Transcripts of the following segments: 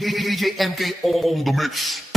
DJ MK on the mix.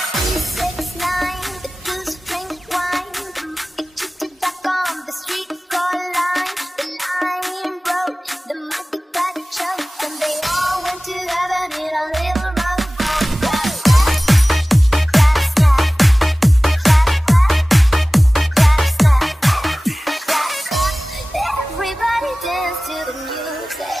to the music.